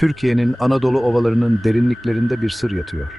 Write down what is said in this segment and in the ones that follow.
Türkiye'nin Anadolu ovalarının derinliklerinde bir sır yatıyor.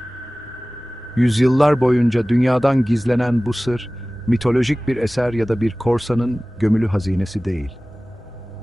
Yüzyıllar boyunca dünyadan gizlenen bu sır, mitolojik bir eser ya da bir korsanın gömülü hazinesi değil.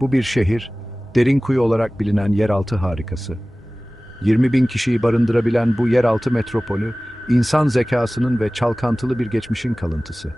Bu bir şehir, derin kuyu olarak bilinen yeraltı harikası. 20 bin kişiyi barındırabilen bu yeraltı metropolü, insan zekasının ve çalkantılı bir geçmişin kalıntısı.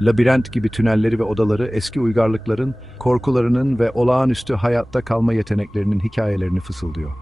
Labirent gibi tünelleri ve odaları eski uygarlıkların, korkularının ve olağanüstü hayatta kalma yeteneklerinin hikayelerini fısıldıyor.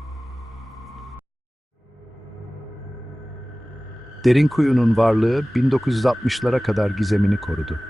Derin kuyunun varlığı 1960'lara kadar gizemini korudu.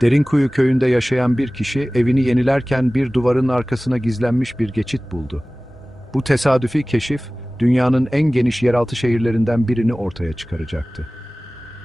Derinkuyu köyünde yaşayan bir kişi evini yenilerken bir duvarın arkasına gizlenmiş bir geçit buldu. Bu tesadüfi keşif, dünyanın en geniş yeraltı şehirlerinden birini ortaya çıkaracaktı.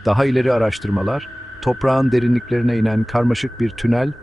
Daha ileri araştırmalar, toprağın derinliklerine inen karmaşık bir tünel,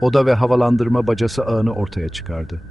oda ve havalandırma bacası ağını ortaya çıkardı.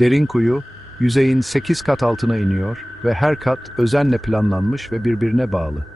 Derin kuyu, yüzeyin 8 kat altına iniyor ve her kat özenle planlanmış ve birbirine bağlı.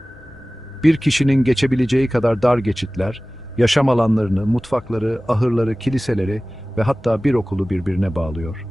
Bir kişinin geçebileceği kadar dar geçitler, yaşam alanlarını, mutfakları, ahırları, kiliseleri ve hatta bir okulu birbirine bağlıyor.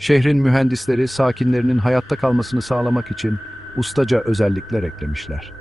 Şehrin mühendisleri sakinlerinin hayatta kalmasını sağlamak için ustaca özellikler eklemişler.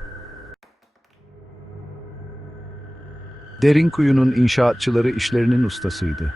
Derin kuyunun inşaatçıları işlerinin ustasıydı.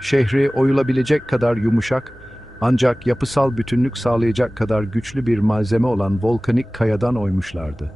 Şehri oyulabilecek kadar yumuşak ancak yapısal bütünlük sağlayacak kadar güçlü bir malzeme olan volkanik kayadan oymuşlardı.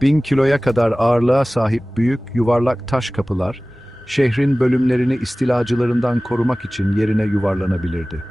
Bin kiloya kadar ağırlığa sahip büyük yuvarlak taş kapılar, şehrin bölümlerini istilacılarından korumak için yerine yuvarlanabilirdi.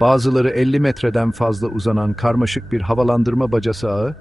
Bazıları 50 metreden fazla uzanan karmaşık bir havalandırma bacası ağı,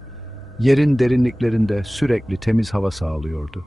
yerin derinliklerinde sürekli temiz hava sağlıyordu.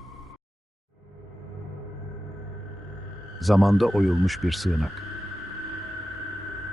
Zamanda oyulmuş bir sığınak.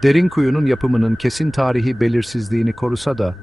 Derin kuyunun yapımının kesin tarihi belirsizliğini korusa da,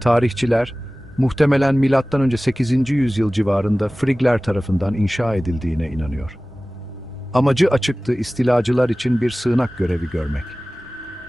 tarihçiler, muhtemelen M.Ö. 8. yüzyıl civarında Frigler tarafından inşa edildiğine inanıyor. Amacı açıktı istilacılar için bir sığınak görevi görmek.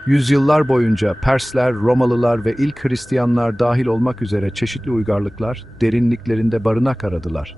Yüzyıllar boyunca Persler, Romalılar ve ilk Hristiyanlar dahil olmak üzere çeşitli uygarlıklar derinliklerinde barınak aradılar.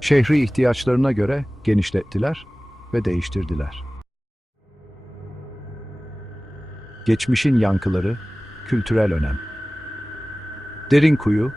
Şehri ihtiyaçlarına göre genişlettiler ve değiştirdiler. Geçmişin yankıları, kültürel önem. Derin kuyu,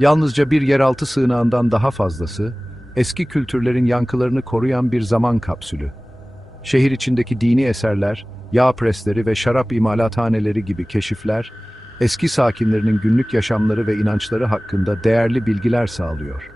yalnızca bir yeraltı sığınağından daha fazlası, eski kültürlerin yankılarını koruyan bir zaman kapsülü. Şehir içindeki dini eserler, yağ presleri ve şarap imalathaneleri gibi keşifler, eski sakinlerinin günlük yaşamları ve inançları hakkında değerli bilgiler sağlıyor.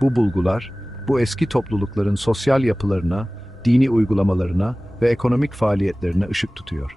Bu bulgular, bu eski toplulukların sosyal yapılarına, dini uygulamalarına ve ekonomik faaliyetlerine ışık tutuyor.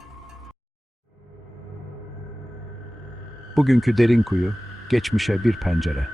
Bugünkü derin kuyu, geçmişe bir pencere.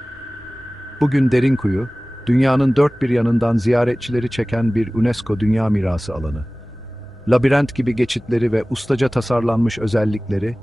Bugün derin kuyu, dünyanın dört bir yanından ziyaretçileri çeken bir UNESCO Dünya Mirası alanı. Labirent gibi geçitleri ve ustaca tasarlanmış özellikleri,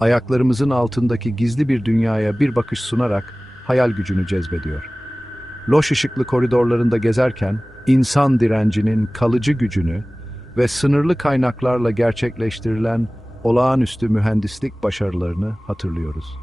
ayaklarımızın altındaki gizli bir dünyaya bir bakış sunarak hayal gücünü cezbediyor. Loş ışıklı koridorlarında gezerken, insan direncinin kalıcı gücünü ve sınırlı kaynaklarla gerçekleştirilen olağanüstü mühendislik başarılarını hatırlıyoruz.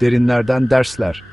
Derinlerden dersler,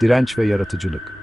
direnç ve yaratıcılık.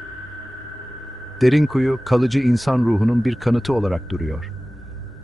Derin kuyu, kalıcı insan ruhunun bir kanıtı olarak duruyor.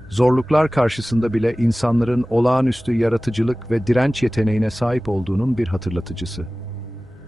Zorluklar karşısında bile insanların olağanüstü yaratıcılık ve direnç yeteneğine sahip olduğunun bir hatırlatıcısı.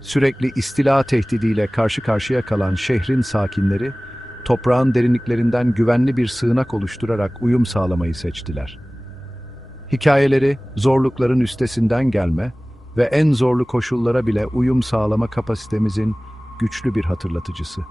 Sürekli istila tehdidiyle karşı karşıya kalan şehrin sakinleri, toprağın derinliklerinden güvenli bir sığınak oluşturarak uyum sağlamayı seçtiler. Hikayeleri, zorlukların üstesinden gelme ve en zorlu koşullara bile uyum sağlama kapasitemizin güçlü bir hatırlatıcısı.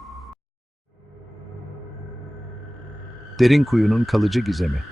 Derin kuyunun kalıcı gizemi.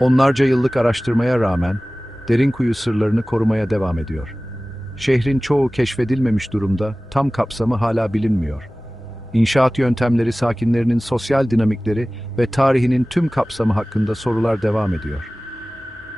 Onlarca yıllık araştırmaya rağmen derin kuyu sırlarını korumaya devam ediyor. Şehrin çoğu keşfedilmemiş durumda, tam kapsamı hala bilinmiyor. İnşaat yöntemleri, sakinlerinin sosyal dinamikleri ve tarihinin tüm kapsamı hakkında sorular devam ediyor.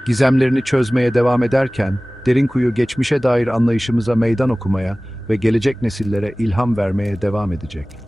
Gizemlerini çözmeye devam ederken, derin kuyu geçmişe dair anlayışımıza meydan okumaya ve gelecek nesillere ilham vermeye devam edecek.